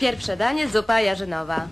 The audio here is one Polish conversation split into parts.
Pierwsze danie, zupa jarzynowa.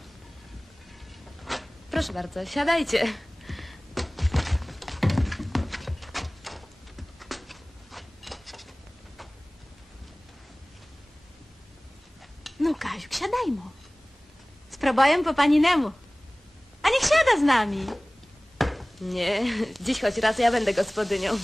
Proszę bardzo, siadajcie. No, Kaziuk, siadajmo. Spróbuję po paninemu. A niech siada z nami. Nie, dziś choć raz ja będę gospodynią.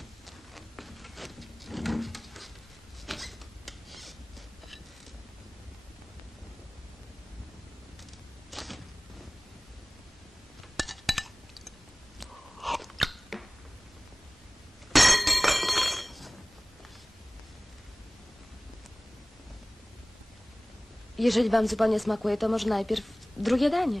Jeżeli wam zupa nie smakuje, to może najpierw drugie danie.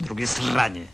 Drugie sranie.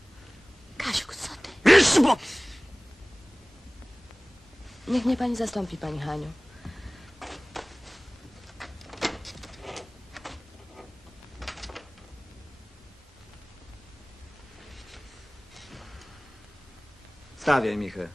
Kaziuk, co ty? Wiesz, bo... Niech mnie pani zastąpi, pani Haniu. Stawiaj, Michy.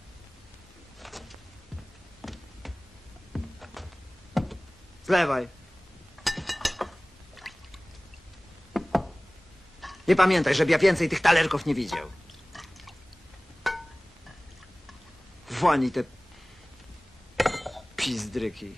Zlewaj. Nie pamiętaj, żeby ja więcej tych talerków nie widział. Włani te pizdryki.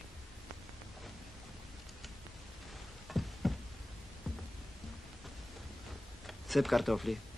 Syp kartofli.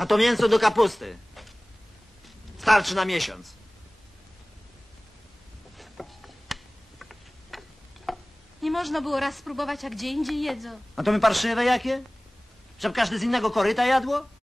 A to mięso do kapusty. Starczy na miesiąc. Nie można było raz spróbować, a gdzie indziej jedzą. A to my parszywe jakie? Żeby każdy z innego koryta jadło?